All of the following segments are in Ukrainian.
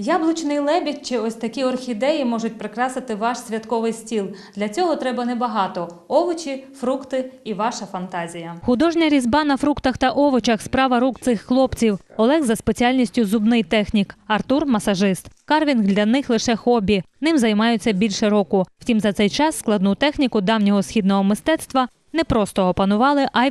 Яблучний лебідь чи ось такі орхідеї можуть прикрасити ваш святковий стіл. Для цього треба небагато: овочі, фрукти і ваша фантазія. Художня різьба на фруктах та овочах справа рук цих хлопців. Олег за спеціальністю зубний технік, Артур масажист. Карвінг для них лише хобі. Ним займаються більше року. Втім, за цей час складну техніку давнього східного мистецтва не просто опанували, а й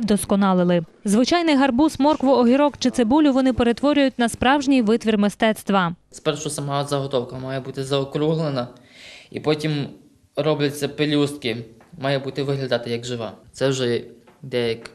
вдосконалили. Звичайний гарбуз, моркву, огірок чи цибулю вони перетворюють на справжній витвір мистецтва. Спершу сама заготовка має бути заокруглена, і потім робляться пелюстки, має бути виглядати як жива. Це вже йде як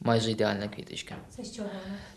майже ідеальна квіточка. Це що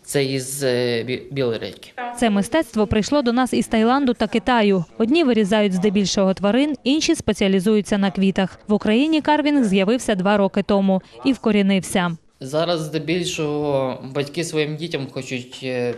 Це із е, білої редьки. Це мистецтво прийшло до нас із Таїланду та Китаю. Одні вирізають здебільшого тварин, інші спеціалізуються на квітах. В Україні карвінг з'явився два роки тому і вкорінився. Зараз здебільшого батьки своїм дітям хочуть е,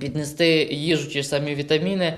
піднести їжу чи самі вітаміни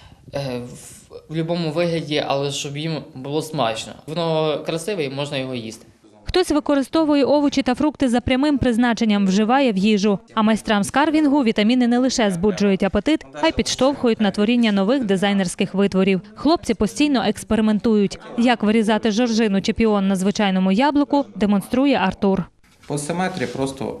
е, в в будь-якому вигляді, але щоб їм було смачно. Воно красиве і можна його їсти. Хтось використовує овочі та фрукти за прямим призначенням, вживає в їжу. А майстрам з карвінгу вітаміни не лише збуджують апетит, а й підштовхують на творіння нових дизайнерських витворів. Хлопці постійно експериментують. Як вирізати жоржину чи піон на звичайному яблуку, демонструє Артур. По симетрії просто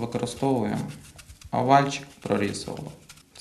використовуємо овальчик прорізували.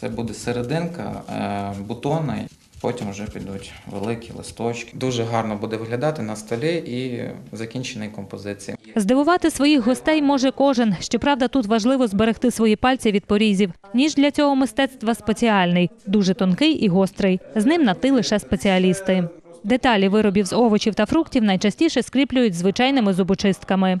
Це буде серединка е, бутона, потім вже підуть великі листочки. Дуже гарно буде виглядати на столі і закінченій композиції. Здивувати своїх гостей може кожен. Щоправда, тут важливо зберегти свої пальці від порізів. Ніж для цього мистецтва спеціальний, дуже тонкий і гострий. З ним на ти лише спеціалісти. Деталі виробів з овочів та фруктів найчастіше скріплюють звичайними зубочистками.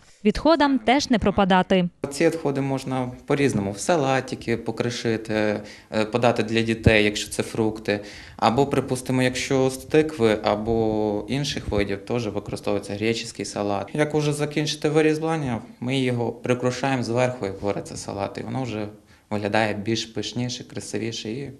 Відходам теж не пропадати. Ці відходи можна по-різному в салатики покришити, е, подати для дітей, якщо це фрукти. Або, припустимо, якщо з тикви або інших видів, теж використовується греческий салат. Як вже закінчити вирізблення, ми його прикрашаємо зверху, як вариться салат, і воно вже виглядає більш пишніше, красивіше і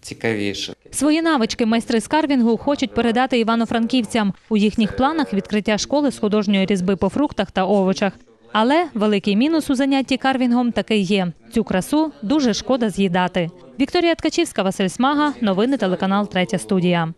цікавіше. Свої навички майстри з карвінгу хочуть передати івано-франківцям. У їхніх планах відкриття школи з художньої різьби по фруктах та овочах. Але великий мінус у занятті карвінгом таки є. Цю красу дуже шкода з'їдати. Вікторія Ткачівська, Василь Смага. Новини телеканал Третя студія.